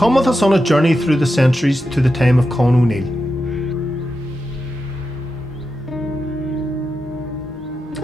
Come with us on a journey through the centuries to the time of Con O'Neill.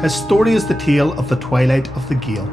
His story is the tale of the twilight of the Gael.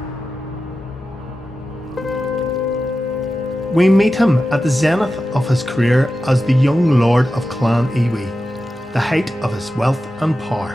We meet him at the zenith of his career as the young lord of Clan Iwi, the height of his wealth and power.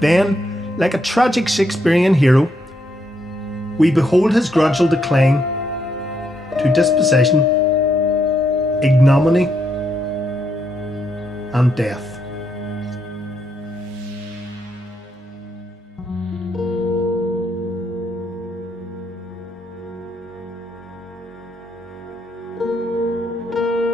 Then, like a tragic Shakespearean hero, we behold his gradual decline to dispossession, ignominy, and death.